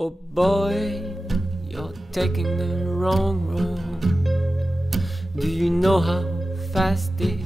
Oh boy, you're taking the wrong road. Do you know how fast it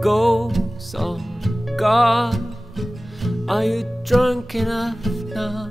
goes? Oh God, are you drunk enough now?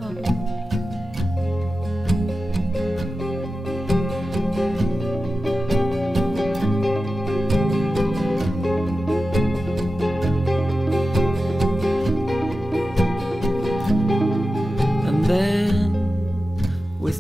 And then,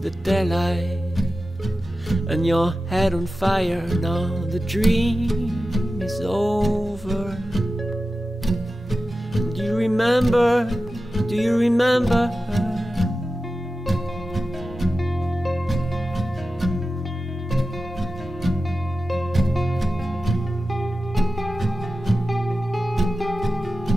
the daylight and your head on fire, now the dream is over. Do you remember? Do you remember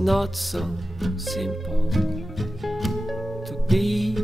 not so simple to be.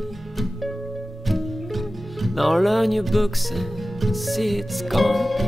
Now learn your books and see it's gonna be.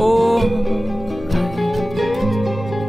Alright,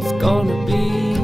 it's gonna be.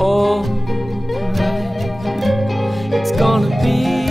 Alright, it's gonna be.